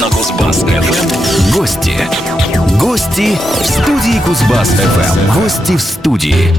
на Кузбасс-ФМ. Гости. Гости в студии Кузбасс-ФМ. Гости в студии.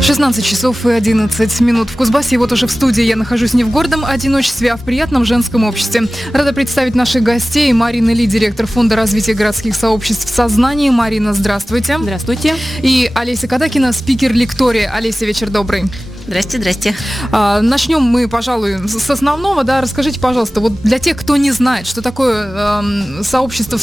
16 часов и 11 минут в Кузбассе. И вот уже в студии я нахожусь не в гордом одиночестве, а в приятном женском обществе. Рада представить наших гостей. Марина Ли, директор Фонда развития городских сообществ в сознании. Марина, здравствуйте. Здравствуйте. И Олеся Кадакина, спикер лектория. Олеся, вечер добрый. Здрасте, здрасте. А, начнем мы, пожалуй, с основного. Да, расскажите, пожалуйста, вот для тех, кто не знает, что такое э, сообщество в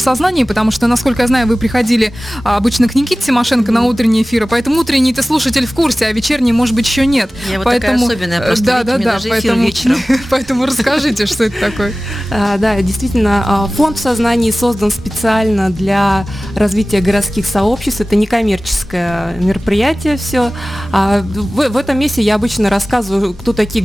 сознании, потому что, насколько я знаю, вы приходили а, обычно к Никите Тимошенко mm-hmm. на утренние эфиры, поэтому утренний ты слушатель в курсе, а вечерний, может быть, еще нет. Я вот поэтому, такая особенная, просто да, да, да, поэтому, вечером. поэтому расскажите, что это такое. А, да, действительно, а, фонд в сознании создан специально для развития городских сообществ. Это некоммерческое мероприятие все. В этом месте я я обычно рассказываю, кто такие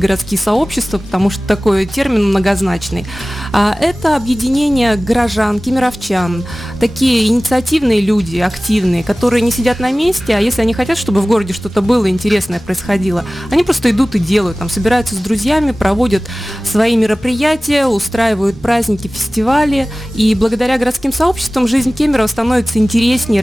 городские сообщества, потому что такой термин многозначный. А это объединение горожан, кемеровчан, такие инициативные люди, активные, которые не сидят на месте, а если они хотят, чтобы в городе что-то было интересное происходило, они просто идут и делают, там собираются с друзьями, проводят свои мероприятия, устраивают праздники, фестивали, и благодаря городским сообществам жизнь Кемерово становится интереснее,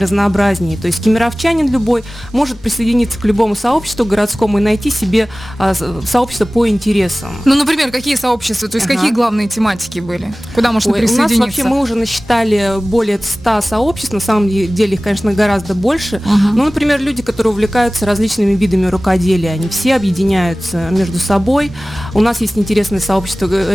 разнообразнее. То есть кемеровчанин любой может присоединиться к любому сообществу городскому и найти себе а, сообщество по интересам. Ну, например, какие сообщества, то есть ага. какие главные тематики были? Куда можно Ой, присоединиться? У нас вообще мы уже насчитали более 100 сообществ, на самом деле их, конечно, гораздо больше. Ага. Ну, например, люди, которые увлекаются различными видами рукоделия, они все объединяются между собой. У нас есть интересное сообщество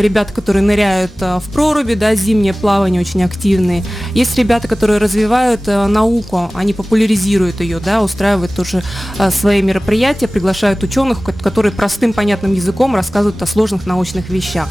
ребят, которые ныряют а, в проруби, да, зимнее плавание очень активные. Есть ребята, которые развивают а, науку, они популяризируют ее, да, устраивают тоже свои мероприятия, приглашают ученых, ученых, которые простым понятным языком рассказывают о сложных научных вещах.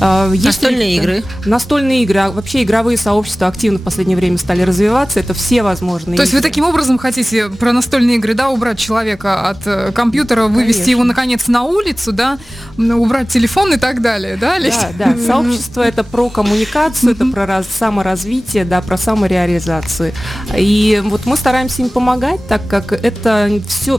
А, настольные игры. Настольные игры. А вообще игровые сообщества активно в последнее время стали развиваться. Это все возможные. То есть вы таким образом хотите про настольные игры, да, убрать человека от э, компьютера, вывести Конечно. его наконец на улицу, да, убрать телефон и так далее, да, Да, да. Сообщество это про коммуникацию, это про раз, саморазвитие, да, про самореализацию. И вот мы стараемся им помогать, так как это все,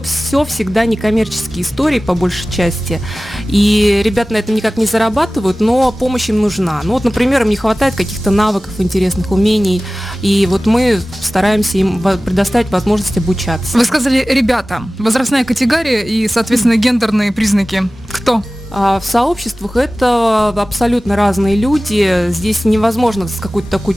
все всегда некоммерческие истории по большей части. И ребята на этом никак не зарабатывают, но помощь им нужна. Ну вот, например, им не хватает каких-то навыков, интересных умений, и вот мы стараемся им предоставить возможность обучаться. Вы сказали, ребята, возрастная категория и, соответственно, гендерные признаки. Кто? А в сообществах это абсолютно разные люди. Здесь невозможно какую-то такую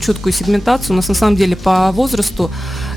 четкую сегментацию. У нас на самом деле по возрасту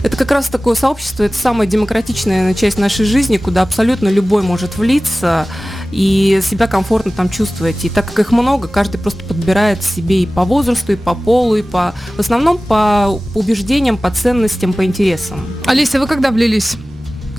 это как раз такое сообщество, это самая демократичная часть нашей жизни, куда абсолютно любой может влиться и себя комфортно там чувствовать. И так как их много, каждый просто подбирает себе и по возрасту, и по полу, и по... В основном по убеждениям, по ценностям, по интересам. Олеся, вы когда влились?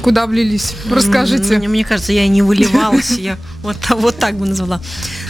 Куда влились? Расскажите. Мне, мне кажется, я не выливалась, я вот, вот так бы назвала.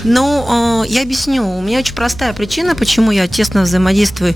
Но э, я объясню. У меня очень простая причина, почему я тесно взаимодействую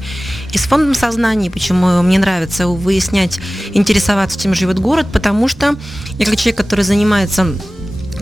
и с фондом сознания, почему мне нравится выяснять, интересоваться, чем живет город, потому что я как человек, который занимается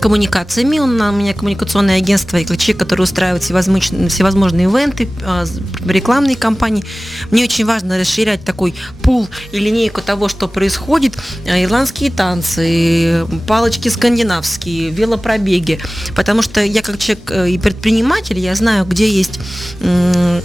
коммуникациями. У меня коммуникационное агентство и человек, который устраивает всевозможные, всевозможные ивенты, а, рекламные кампании. Мне очень важно расширять такой пул и линейку того, что происходит. А, ирландские танцы, палочки скандинавские, велопробеги. Потому что я как человек э, и предприниматель, я знаю, где есть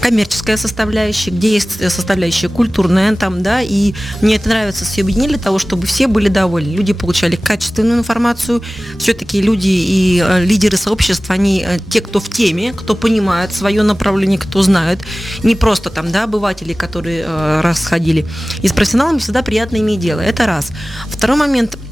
коммерческая составляющая, где есть составляющая культурная там, да, и мне это нравится все объединили для того, чтобы все были довольны. Люди получали качественную информацию, все-таки люди и э, лидеры сообществ, они э, те, кто в теме, кто понимает свое направление, кто знает. Не просто там, да, обыватели, которые э, расходили. И с профессионалами всегда приятно иметь дело. Это раз. Второй момент –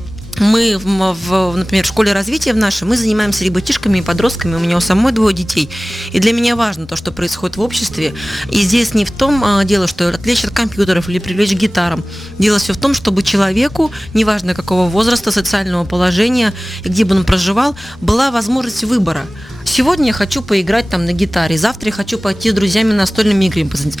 мы, в, например, в школе развития в нашей, мы занимаемся ребятишками и подростками, у меня у самой двое детей. И для меня важно то, что происходит в обществе. И здесь не в том а, дело, что отвлечь от компьютеров или привлечь к гитарам. Дело все в том, чтобы человеку, неважно какого возраста, социального положения, и где бы он проживал, была возможность выбора сегодня я хочу поиграть там на гитаре, завтра я хочу пойти с друзьями настольными играми позаниматься.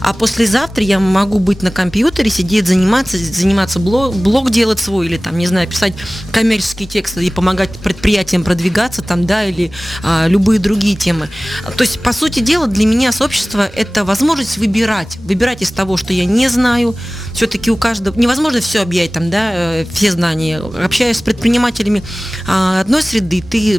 А послезавтра я могу быть на компьютере, сидеть, заниматься, заниматься блог, блог делать свой, или там, не знаю, писать коммерческие тексты и помогать предприятиям продвигаться там, да, или а, любые другие темы. То есть, по сути дела, для меня сообщество – это возможность выбирать, выбирать из того, что я не знаю, все-таки у каждого, невозможно все объять там, да, э, все знания. Общаясь с предпринимателями а, одной среды, ты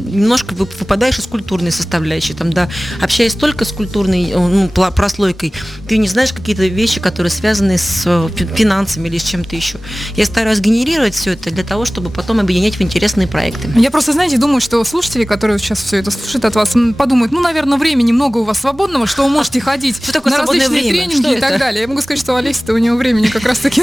немножко выпадаешь из культуры культурной составляющей, там, да, общаясь только с культурной ну, прослойкой, ты не знаешь какие-то вещи, которые связаны с финансами или с чем-то еще. Я стараюсь генерировать все это для того, чтобы потом объединять в интересные проекты. Я просто, знаете, думаю, что слушатели, которые сейчас все это слушают от вас, подумают, ну, наверное, времени много у вас свободного, что вы можете ходить что такое на различные время? тренинги что и это? так далее. Я могу сказать, что Олеся-то у него времени как раз-таки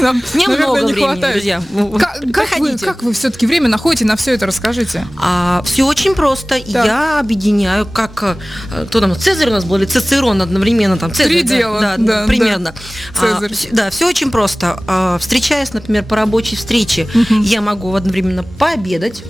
нам, наверное, не хватает. Друзья. Как, как, вы, как вы все-таки время находите на все это? Расскажите. А, все очень просто. Так. Я объединяю, как э, кто там, Цезарь у нас был, или Цицерон одновременно там. Цезарь, Три да, дела. Да, да, примерно. Да. А, да, все очень просто. А, встречаясь, например, по рабочей встрече, угу. я могу одновременно пообедать,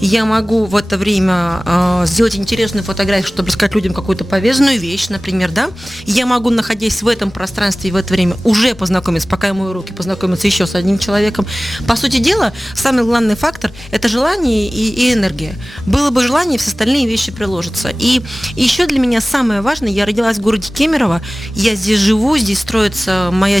я могу в это время э, сделать интересную фотографию, чтобы рассказать людям какую-то повезенную вещь, например, да. Я могу, находясь в этом пространстве и в это время, уже познакомиться, пока я мою руки, познакомиться еще с одним человеком. По сути дела, самый главный фактор – это желание и, и энергия. Было бы желание, все остальные вещи приложатся. И еще для меня самое важное, я родилась в городе Кемерово, я здесь живу, здесь строится моя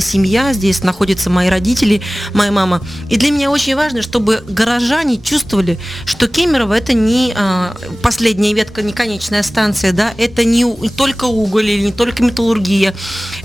семья, здесь находятся мои родители, моя мама. И для меня очень важно, чтобы горожане чувствовали, что Кемерово это не а, последняя ветка, не конечная станция, да, это не только уголь или не только металлургия.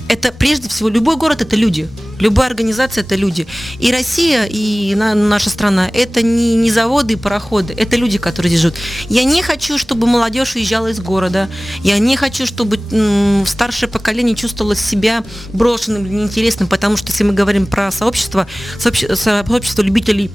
Это прежде всего любой город это люди. Любая организация это люди. И Россия, и на, наша страна это не, не заводы и пароходы, это люди, которые здесь живут. Я не хочу, чтобы молодежь уезжала из города. Я не хочу, чтобы м, старшее поколение чувствовало себя брошенным или неинтересным, потому что если мы говорим про сообщество, сообщество, сообщество любителей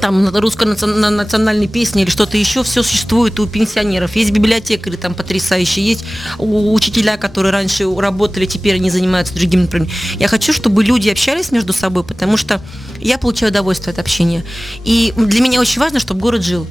там русско-национальной песни или что-то еще, все существует у пенсионеров. Есть библиотекари там потрясающие, есть учителя, которые раньше работали, теперь они занимаются другими направлениями. Я хочу, чтобы люди общались между собой, потому что я получаю удовольствие от общения. И для меня очень важно, чтобы город жил.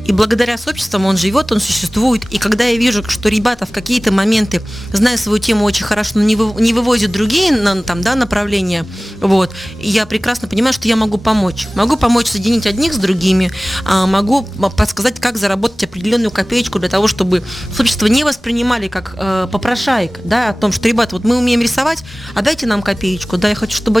И благодаря сообществам он живет, он существует. И когда я вижу, что ребята в какие-то моменты, зная свою тему очень хорошо, но не, вы, не вывозят другие там, да, направления, вот, я прекрасно понимаю, что я могу помочь. Могу помочь соединить одних с другими, а, могу подсказать, как заработать определенную копеечку для того, чтобы сообщество не воспринимали как э, попрошаек, да, о том, что, ребята, вот мы умеем рисовать, а дайте нам копеечку, да, я хочу, чтобы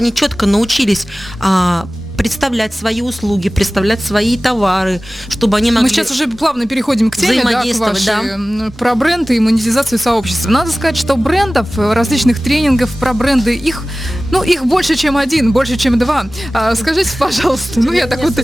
они четко научились а, представлять свои услуги, представлять свои товары, чтобы они могли... Мы сейчас уже плавно переходим к теме, да, к вашей, да. про бренды и монетизацию сообщества. Надо сказать, что брендов, различных тренингов про бренды, их, ну, их больше, чем один, больше, чем два. А, скажите, пожалуйста, ну, я так вот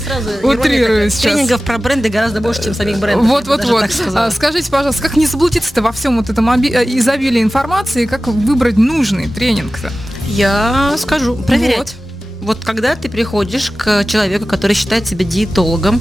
утрирую сейчас. Тренингов про бренды гораздо больше, чем самих брендов. Вот, вот, вот. А, скажите, пожалуйста, как не заблудиться-то во всем вот этом изобилии информации, как выбрать нужный тренинг-то? Я скажу, проверять. Вот. Когда ты приходишь к человеку, который считает себя диетологом,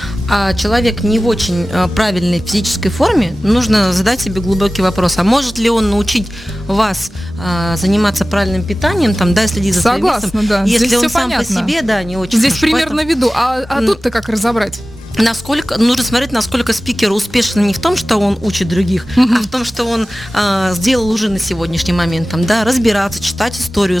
а человек не в очень э, правильной физической форме, нужно задать себе глубокий вопрос, а может ли он научить вас а, заниматься правильным питанием, там, да, следить за Согласна, своим весом, да. если Здесь он сам понятно. по себе, да, не очень Здесь хорошо. примерно Поэтому... виду, а, а тут-то как разобрать? Насколько нужно смотреть, насколько спикер успешен не в том, что он учит других, uh-huh. а в том, что он э, сделал уже на сегодняшний момент, там, да, разбираться, читать историю,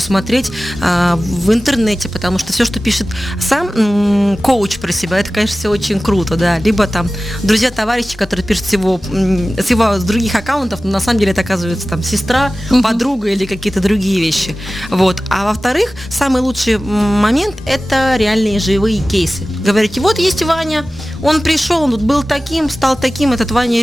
смотреть э, в интернете, потому что все, что пишет сам м, коуч про себя, это, конечно, все очень круто, да, либо там друзья, товарищи, которые пишут с его, с его с других аккаунтов, но на самом деле это оказывается там сестра, uh-huh. подруга или какие-то другие вещи, вот. А во-вторых, самый лучший момент это реальные живые кейсы. Говорите, вот есть Ваня, он пришел, он был таким, стал таким, этот Ваня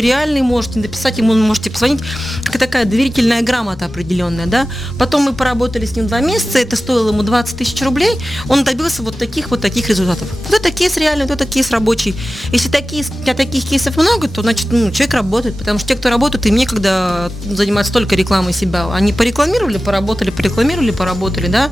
реальный, можете написать ему, можете позвонить, как такая доверительная грамота определенная, да. Потом мы поработали с ним два месяца, это стоило ему 20 тысяч рублей, он добился вот таких вот таких результатов. Вот это кейс реальный, вот это кейс рабочий. Если такие, у таких кейсов много, то значит ну, человек работает, потому что те, кто работает, им некогда заниматься только рекламой себя. Они порекламировали, поработали, порекламировали, поработали, да.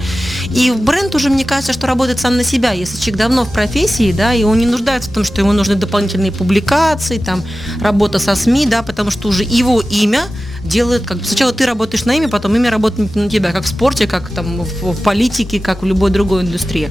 И бренд уже, мне кажется, что работает сам на себя. Если человек давно в профессии, да, и он не нуждается в том, что ему нужны дополнительные публикации, там, работа со СМИ, да, потому что уже его имя делает, как сначала ты работаешь на имя, потом имя работает на тебя, как в спорте, как там в, в политике, как в любой другой индустрии.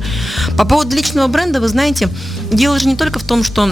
По поводу личного бренда, вы знаете, дело же не только в том, что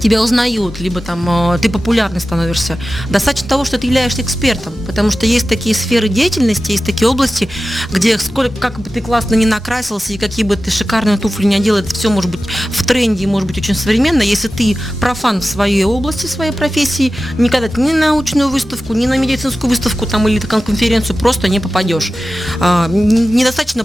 тебя узнают, либо там а, ты популярный становишься. Достаточно того, что ты являешься экспертом, потому что есть такие сферы деятельности, есть такие области, где сколько, как бы ты классно не накрасился и какие бы ты шикарные туфли не одел, это все может быть в тренде, может быть очень современно. Если ты профан в своей области, в своей профессии, никогда ты ни на научную выставку, ни на медицинскую выставку там, или на конференцию просто не попадешь. А, недостаточно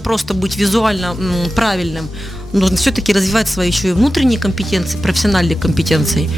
просто быть визуально правильным нужно все-таки развивать свои еще и внутренние компетенции, профессиональные компетенции.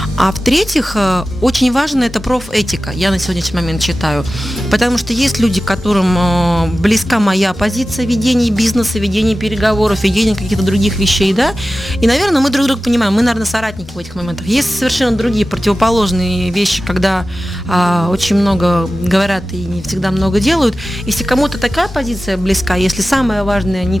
А в-третьих, э, очень важно это профэтика, я на сегодняшний момент считаю. Потому что есть люди, которым э, близка моя позиция ведения бизнеса, ведения переговоров, ведения каких-то других вещей, да, и, наверное, мы друг друга понимаем, мы, наверное, соратники в этих моментах. Есть совершенно другие противоположные вещи, когда а, очень много говорят и не всегда много делают. Если кому-то такая позиция близка, если самое важное не,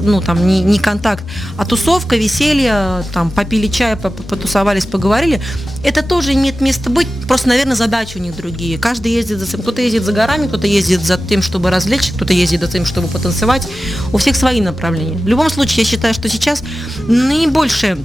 ну, там, не, не контакт, а тусовка, веселье, там, попили чай, потусовались, поговорили, это тоже имеет место быть, просто, наверное, задачи у них другие. Каждый ездит за кто-то ездит за горами, кто-то ездит за тем, чтобы развлечь, кто-то ездит за тем, чтобы потанцевать. У всех свои направления. В любом случае, я считаю, что сейчас наибольшее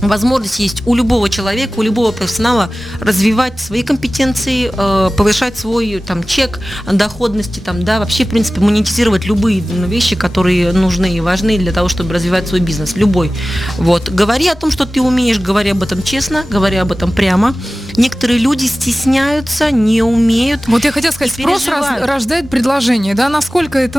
возможность есть у любого человека, у любого профессионала развивать свои компетенции, э, повышать свой там чек доходности, там, да, вообще, в принципе, монетизировать любые вещи, которые нужны и важны для того, чтобы развивать свой бизнес, любой. Вот. Говори о том, что ты умеешь, говори об этом честно, говори об этом прямо. Некоторые люди стесняются, не умеют. Вот я хотела сказать, спрос раз, рождает предложение, да, насколько это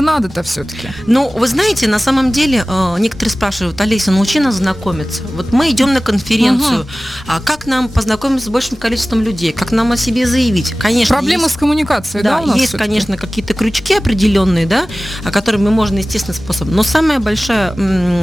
надо-то все-таки? Ну, вы знаете, на самом деле, э, некоторые спрашивают, Олеся, научи нас знакомиться. Вот мы идем на конференцию, угу. а как нам познакомиться с большим количеством людей, как нам о себе заявить. Конечно, проблемы есть, с коммуникацией, да, да есть, конечно, какие-то крючки определенные, да, о которых мы можно естественным способом. Но самая большая,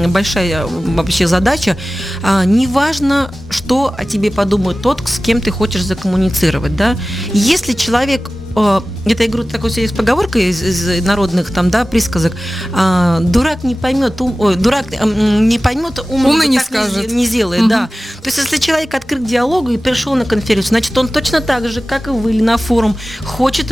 большая вообще задача, а, неважно, что о тебе подумает тот, с кем ты хочешь закоммуницировать, да. Если человек Э, это, говорю, такой есть поговорка из, из народных там, да, присказок. А, дурак не поймет, ум, ой, дурак не поймет, ум умный не скажет. Не, не сделает, угу. да. То есть, если человек открыт к диалогу и пришел на конференцию, значит, он точно так же, как и вы, или на форум, хочет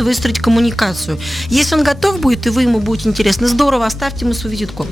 выстроить коммуникацию. Если он готов будет, и вы ему будете интересны, здорово, оставьте ему свою визитку.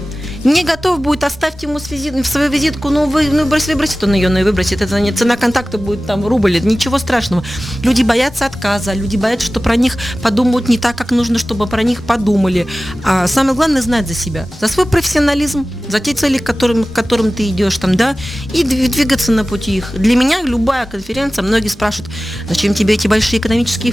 Не готов будет, оставьте ему свою визитку, ну, вы, ну, выбросит, выбросит он ее, ну, и выбросит. Это цена контакта будет там рубль, ничего страшного. Люди боятся отказа, люди боятся, что про них подумают не так, как нужно, чтобы про них подумали. А самое главное знать за себя, за свой профессионализм, за те цели, к которым, к которым ты идешь там, да, и двигаться на пути их. Для меня любая конференция, многие спрашивают, зачем тебе эти большие экономические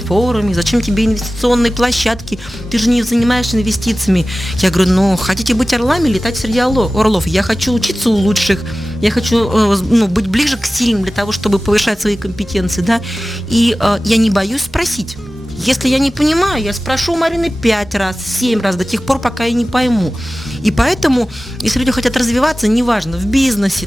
форумы, зачем тебе инвестиционные площадки, ты же не занимаешься инвестициями. Я говорю, ну, хотите быть орлами, летать среди орлов. Я хочу учиться у лучших, я хочу э, ну, быть ближе к сильным для того, чтобы повышать свои компетенции, да, и э, я не боюсь спросить. Если я не понимаю, я спрошу у Марины пять раз, семь раз, до тех пор, пока я не пойму. И поэтому, если люди хотят развиваться, неважно, в бизнесе,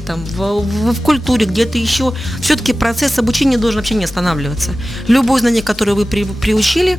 там, в, в, в культуре, где-то еще, все-таки процесс обучения должен вообще не останавливаться. Любое знание, которое вы при, приучили,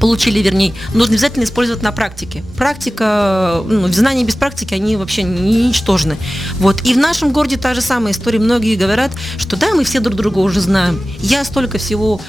получили, вернее, нужно обязательно использовать на практике. Практика, ну, знания без практики, они вообще ничтожны. Вот. И в нашем городе та же самая история. Многие говорят, что да, мы все друг друга уже знаем. Я столько всего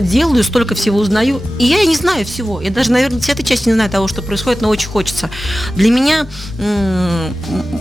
делаю, столько всего узнаю, и я не знаю всего. Я даже, наверное, этой части не знаю того, что происходит, но очень хочется. Для меня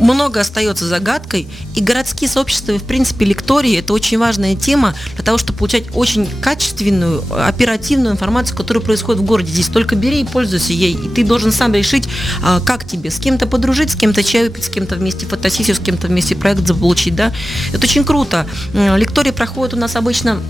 много остается загадкой, и городские сообщества, и, в принципе, лектории – это очень важная тема для того, чтобы получать очень качественную, оперативную информацию, которая происходит в городе. Здесь только бери и пользуйся ей, и ты должен сам решить, а, как тебе, с кем-то подружить, с кем-то чай выпить, с кем-то вместе фотосессию, с кем-то вместе проект заполучить, да. Это очень круто. Лектории проходят у нас обычно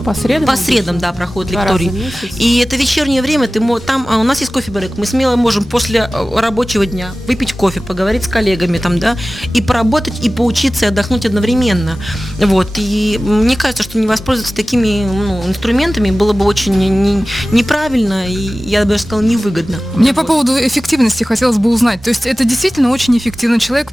по средам? По средам, да, проходит лекторий. И это вечернее время, ты там, а у нас есть кофе-брейк, мы смело можем после э, рабочего дня выпить кофе, поговорить с коллегами там, да, и поработать, и поучиться, и отдохнуть одновременно. Вот, и мне кажется, что не воспользоваться такими ну, инструментами было бы очень не, не, неправильно, и я бы даже сказала, невыгодно. Мне вот. по поводу эффективности хотелось бы узнать, то есть это действительно очень эффективно, человек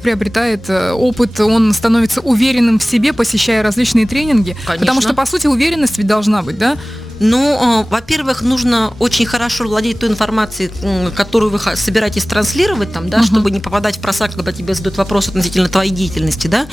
приобретает э, опыт, он становится уверенным в себе, посещая различные тренинги, Конечно. потому что, по сути, уверенность ведь должна быть, да? Ну, э, во-первых, нужно очень хорошо владеть той информацией, которую вы собираетесь транслировать, там, да, uh-huh. чтобы не попадать в просак, когда тебе задают вопрос относительно твоей деятельности. Да.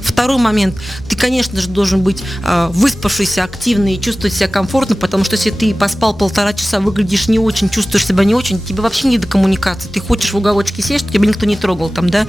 Второй момент. Ты, конечно же, должен быть э, выспавшийся, активный и чувствовать себя комфортно, потому что если ты поспал полтора часа, выглядишь не очень, чувствуешь себя не очень, тебе вообще не до коммуникации. Ты хочешь в уголочке сесть, чтобы тебя никто не трогал там, да.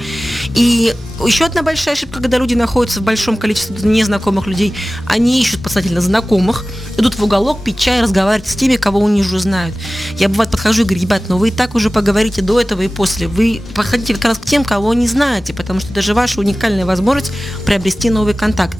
И еще одна большая ошибка, когда люди находятся в большом количестве незнакомых людей, они ищут подсознательно знакомых, идут в уголок, пить чай, разговаривать с теми, кого они уже знают. Я бывает подхожу и говорю, ребят, ну вы и так уже поговорите до этого и после. Вы подходите как раз к тем, кого не знаете, потому что даже ваша уникальная возможность приобрести новый контакт.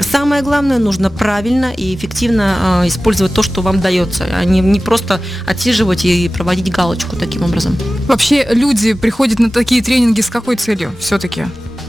Самое главное, нужно правильно и эффективно э, использовать то, что вам дается, а не, не просто отсиживать и проводить галочку таким образом. Вообще люди приходят на такие тренинги с какой целью все-таки?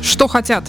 что хотят?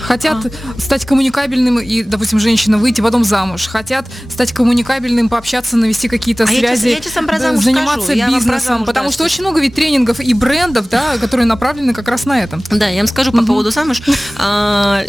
Хотят а. стать коммуникабельным и, допустим, женщина выйти потом замуж. Хотят стать коммуникабельным, пообщаться, навести какие-то а связи, я тебе, я тебе заниматься скажу. бизнесом. потому да, что, очень много ведь тренингов и брендов, да, которые направлены как раз на это. Да, я вам скажу по поводу замуж. А,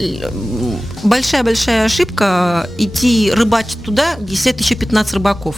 большая-большая ошибка идти рыбачить туда, где сидят еще 15 рыбаков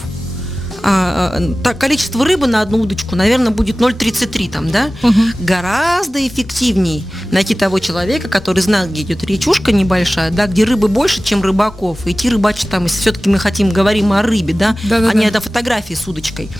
а, так, количество рыбы на одну удочку, наверное, будет 0,33 там, да? Угу. Гораздо эффективней найти того человека, который знает, где идет речушка небольшая, да, где рыбы больше, чем рыбаков. Идти рыбачить там, если все-таки мы хотим, говорим о рыбе, да, да, да а не о фотографии с удочкой.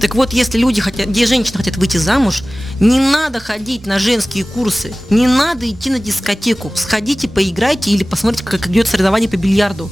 Так вот, если люди хотят, где женщины хотят выйти замуж, не надо ходить на женские курсы, не надо идти на дискотеку. Сходите, поиграйте или посмотрите, как идет соревнование по бильярду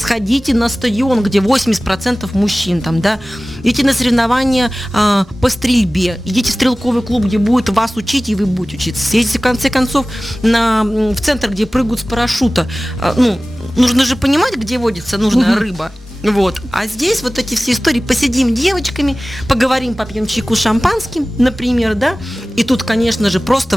сходите на стадион, где 80% мужчин там, да, идите на соревнования э, по стрельбе, идите в стрелковый клуб, где будет вас учить, и вы будете учиться. Съездите, в конце концов, на, в центр, где прыгают с парашюта. Э, ну, нужно же понимать, где водится нужная угу. рыба. Вот. А здесь вот эти все истории, посидим девочками, поговорим, попьем чайку шампанским, например, да, и тут, конечно же, просто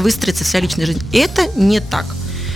выстроится вся личная жизнь. Это не так.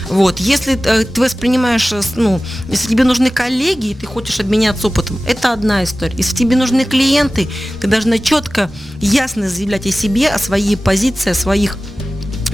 Вот. Если э, ты воспринимаешь, э, ну, если тебе нужны коллеги, и ты хочешь обменяться опытом, это одна история. Если тебе нужны клиенты, ты должна четко, ясно заявлять о себе, о своей позиции, о своих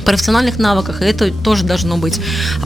профессиональных навыках, и это тоже должно быть.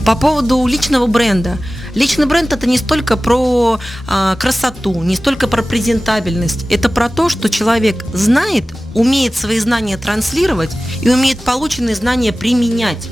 По поводу личного бренда. Личный бренд это не столько про а, красоту, не столько про презентабельность. Это про то, что человек знает, умеет свои знания транслировать и умеет полученные знания применять.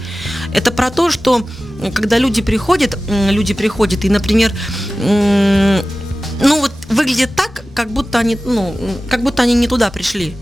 Это про то, что когда люди приходят, люди приходят и, например, ну вот выглядит так, как будто они, ну, как будто они не туда пришли.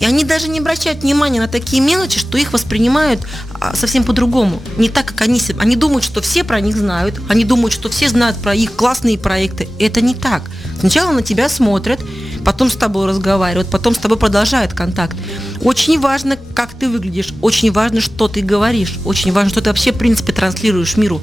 И они даже не обращают внимания на такие мелочи, что их воспринимают а, совсем по-другому. Не так, как они себе. Они думают, что все про них знают. Они думают, что все знают про их классные проекты. Это не так. Сначала на тебя смотрят, потом с тобой разговаривают, потом с тобой продолжают контакт. Очень важно, как ты выглядишь, очень важно, что ты говоришь, очень важно, что ты вообще, в принципе, транслируешь миру.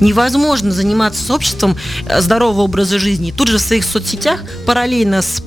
Невозможно заниматься с обществом э, здорового образа жизни. Тут же в своих соцсетях параллельно с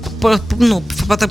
ну,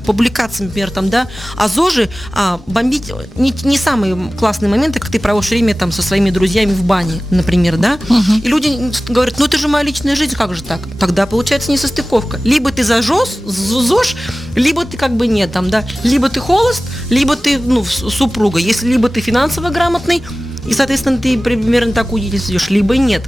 публикациями, например, там, да, а ЗОЖи а, бомбить не, не самые классные моменты, как ты проводишь время там со своими друзьями в бане, например, да, угу. и люди говорят, ну это же моя личная жизнь, как же так? Тогда получается несостыковка. Либо ты зажжешь, ЗОЖ, либо ты как бы нет там, да, либо ты холост, либо ты, ну, супруга. Если либо ты финансово грамотный, и, соответственно, ты примерно так удивишь, либо нет.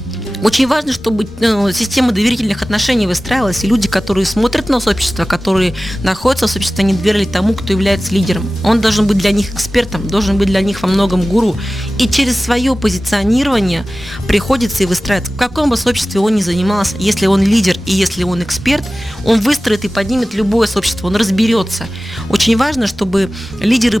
Очень важно, чтобы ну, система доверительных отношений выстраивалась, и люди, которые смотрят на сообщество, которые находятся в сообществе, они доверили тому, кто является лидером. Он должен быть для них экспертом, должен быть для них во многом гуру. И через свое позиционирование приходится и выстраивать. В каком бы сообществе он ни занимался, если он лидер и если он эксперт, он выстроит и поднимет любое сообщество, он разберется. Очень важно, чтобы лидеры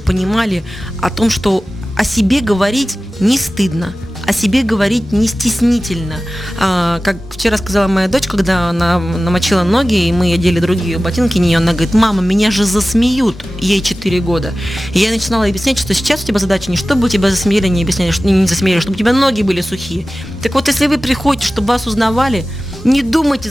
понимали о том, что о себе говорить не стыдно, о себе говорить не стеснительно. А, как вчера сказала моя дочь, когда она намочила ноги, и мы одели другие ботинки нее, она говорит, мама, меня же засмеют, ей 4 года. И я начинала объяснять, что сейчас у тебя задача не чтобы тебя засмеяли, не объясняли, не засмеяли, чтобы у тебя ноги были сухие. Так вот, если вы приходите, чтобы вас узнавали, не думайте,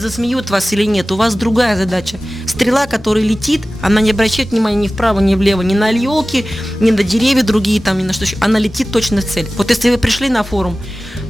засмеют вас или нет. У вас другая задача. Стрела, которая летит, она не обращает внимания ни вправо, ни влево, ни на елки, ни на деревья другие, там, ни на что еще. Она летит точно в цель. Вот если вы пришли на форум,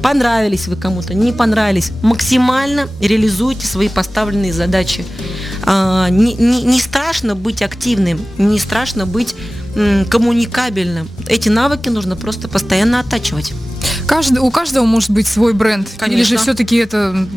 понравились вы кому-то, не понравились, максимально реализуйте свои поставленные задачи. А, не, не, не страшно быть активным, не страшно быть коммуникабельным. Эти навыки нужно просто постоянно оттачивать. Каждый, у каждого может быть свой бренд. Конечно. Или же все-таки это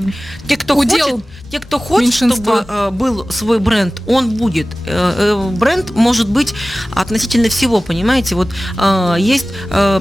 те, кто удел хочет, те, кто хочет, чтобы э, был свой бренд, он будет. Э, э, бренд может быть относительно всего, понимаете? Вот э, есть э,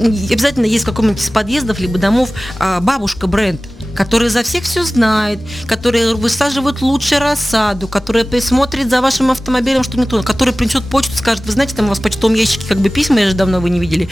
обязательно есть в каком-нибудь из подъездов либо домов э, бабушка бренд который за всех все знает, который высаживает лучшую рассаду, который присмотрит за вашим автомобилем, что не то, который принесет почту, скажет, вы знаете, там у вас в почтовом ящике как бы письма, я же давно вы не видели.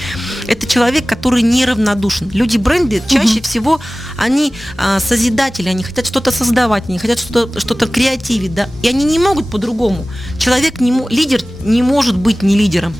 Это человек, который неравнодушен. Люди бренды чаще угу. всего, они а, созидатели, они хотят что-то создавать, они хотят что-то что креативить, да, и они не могут по-другому. Человек, не, лидер не может быть не лидером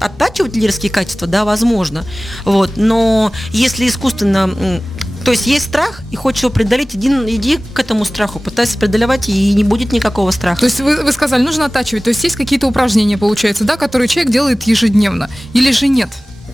оттачивать лидерские качества, да, возможно. Вот. Но если искусственно то есть есть страх, и хочешь его преодолеть, иди, иди к этому страху, пытайся преодолевать, и не будет никакого страха. То есть вы, вы сказали, нужно оттачивать. То есть есть какие-то упражнения, получается, да, которые человек делает ежедневно. Или же нет?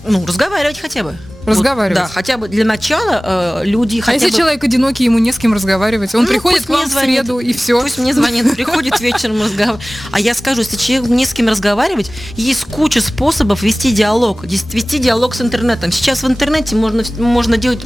Ну, разговаривать хотя бы. Разговаривать. Вот, да, хотя бы для начала э, люди А хотя если бы... человек одинокий, ему не с кем разговаривать, он Ну, приходит к вам мне в звонит. среду и все. Пусть мне звонит, приходит вечером разговаривать. А я скажу, если человек не с кем разговаривать, есть куча способов вести диалог. Вести диалог с интернетом. Сейчас в интернете можно, можно делать,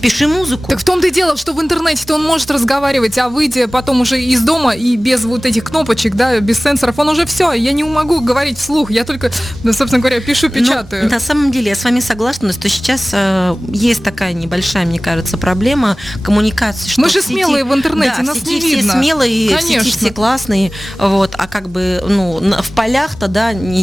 пиши музыку. Так в том-то и дело, что в интернете-то он может разговаривать, а выйдя потом уже из дома и без вот этих кнопочек, да, без сенсоров, он уже все, я не могу говорить вслух, я только, собственно говоря, пишу, Ну, печатаю. на самом деле я с вами согласна, что сейчас э, есть такая небольшая, мне кажется, проблема коммуникации. Что Мы же сети- смелые в интернете, да, нас сети не все видно. смелые, в сети Конечно. все классные, вот, а как бы ну в полях-то да ни-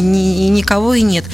ни- никого и нет.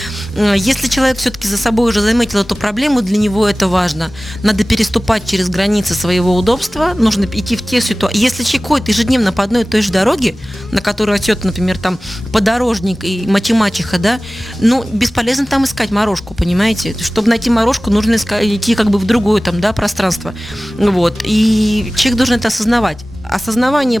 Э, Если человек все-таки за собой уже заметил эту проблему, для него это важно. Надо переступать через границы своего удобства, нужно идти в те ситуации. Если человек ходит ежедневно по одной и той же дороге, на которую идет, например, там подорожник и математиха, да, ну, бесполезно там искать морожку, понимаете? Чтобы найти морожку, нужно идти как бы в другое там, да, пространство. Вот. И человек должен это осознавать. Осознавание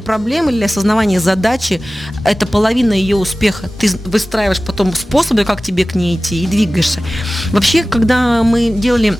проблемы или осознавание задачи – это половина ее успеха. Ты выстраиваешь потом способы, как тебе к ней идти, и двигаешься. Вообще, когда мы делали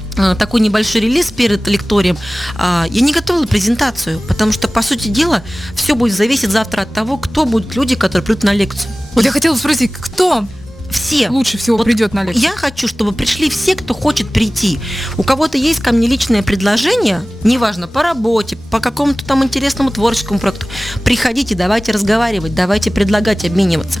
э, такой небольшой релиз перед лекторием, а, я не готовила презентацию, потому что, по сути дела, все будет зависеть завтра от того, кто будут люди, которые придут на лекцию. Вот я хотела спросить, кто Все. лучше всего Вот придет на лекцию? Я хочу, чтобы пришли все, кто хочет прийти. У кого-то есть ко мне личное предложение, неважно, по работе, по какому-то там интересному творческому проекту. Приходите, давайте разговаривать, давайте предлагать, обмениваться.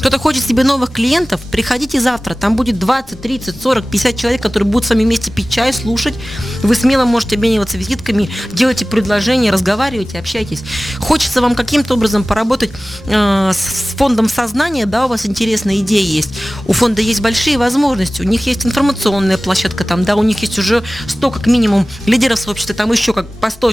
Кто-то хочет себе новых клиентов, приходите завтра. Там будет 20, 30, 40, 50 человек, которые будут с вами вместе пить чай, слушать. Вы смело можете обмениваться визитками, делайте предложения, разговаривайте, общайтесь. Хочется вам каким-то образом поработать э, с фондом сознания, да, у вас интересная идея есть. У фонда есть большие возможности, у них есть информационная площадка, там, да, у них есть уже 100 как минимум лидеров сообщества, там еще как по 100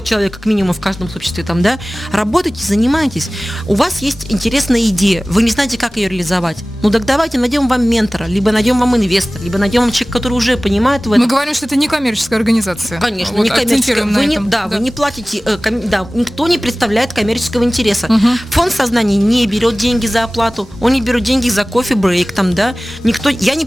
человек как минимум в каждом сообществе, там, да. Работайте, занимайтесь. У вас есть интересная идея, вы не знаете, как ее реализовать. Ну так давайте найдем вам ментора, либо найдем вам инвестора, либо найдем вам человека, который уже понимает в этом. Мы говорим, что это не коммерческая организация. Конечно, Вот не коммерческая. Вы не, этом. да, вы не платите, э, ком- да, никто не представляет коммерческого интереса. Мгм. Фонд сознания не берет деньги за оплату, он не берет деньги за кофе брейк, там, да. Никто, я не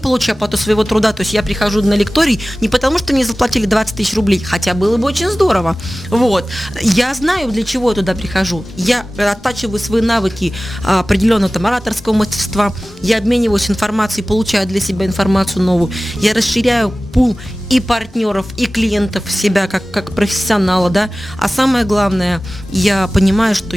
получаю оплату своего труда, то есть я прихожу на лекторий не потому, что мне заплатили 20 тысяч рублей, хотя было бы очень здорово. Вот. Я знаю, для чего я туда прихожу. Я оттачиваю свои навыки а, определенного там ораторского мастерства, я обмениваюсь информацией, получаю для себя информацию новую, я расширяю пул и партнеров, и клиентов себя как, как профессионала, да. А самое главное, я понимаю, что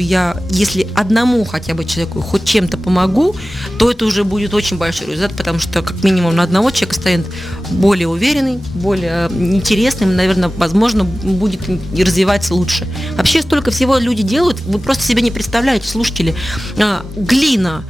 я, если одному хотя бы человеку хоть чем-то помогу, то это уже будет очень большой результат, потому что как минимум на одного человека станет более уверенный, более интересным, наверное, возможно, будет и развиваться лучше. Вообще столько всего люди делают, вы просто себе не представляете, слушатели. А, глина,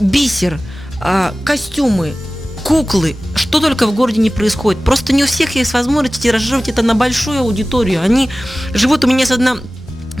бисер, а, костюмы, куклы, что только в городе не происходит. Просто не у всех есть возможность тиражировать это на большую аудиторию. Они живут, у меня есть одна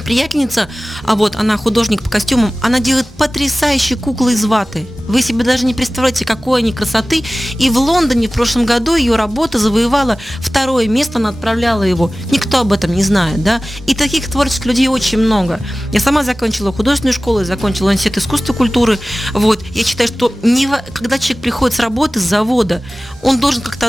приятельница, а вот она художник по костюмам, она делает потрясающие куклы из ваты. Вы себе даже не представляете, какой они красоты. И в Лондоне в прошлом году ее работа завоевала второе место, она отправляла его. Никто об этом не знает, да. И таких творческих людей очень много. Я сама закончила художественную школу, я закончила институт искусства и культуры. Вот. Я считаю, что не когда человек приходит с работы, с завода, он должен как-то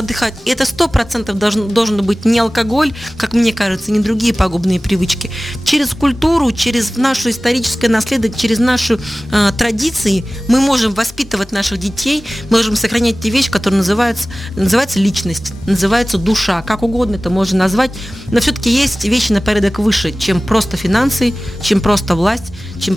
отдыхать. И это сто процентов должен, должен быть не алкоголь, как мне кажется, не другие пагубные привычки. Через культуру, через наше историческое наследие, через наши э, традиции мы можем воспитывать наших детей, мы можем сохранять те вещи, которые называются, называется личность, называется душа, как угодно это можно назвать, но все-таки есть вещи на порядок выше, чем просто финансы, чем просто власть, чем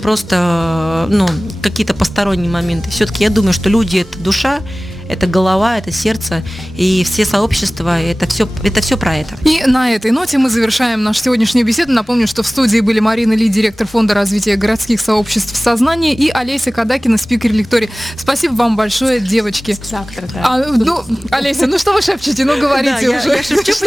просто э, ну, какие-то посторонние моменты. Все-таки я думаю, что люди это душа, это голова, это сердце, и все сообщества, это все, это все про это. И на этой ноте мы завершаем нашу сегодняшнюю беседу. Напомню, что в студии были Марина Ли, директор Фонда развития городских сообществ сознания, и Олеся Кадакина, спикер лектории. Спасибо вам большое, девочки. Завтра, да. А, ну, Олеся, ну что вы шепчете? Ну говорите Да, я- уже. Я, шепчу Что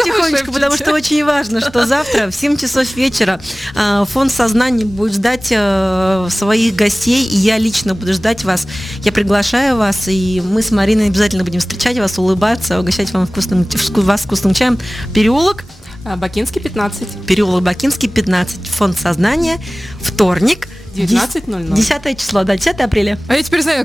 потихонечку, потому что очень важно, что завтра в 7 часов вечера э, фонд сознания будет ждать э, своих гостей, и я лично буду ждать вас. Я приглашаю вас, и мы с Мариной обязательно будем встречать вас, улыбаться, угощать вам вкусным, вку- вас вкусным чаем. Переулок, А, Бакинский 15. переулок Бакинский, 15, фонд сознания, вторник, 19.00. 10 число, да, 10 апреля. А я теперь знаю,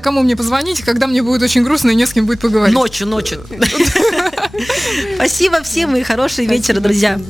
кому мне позвонить, когда мне будет очень грустно и не с кем будет поговорить. Ночью, ночью. Спасибо всем и хороший вечер, друзья.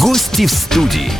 Гости в студии.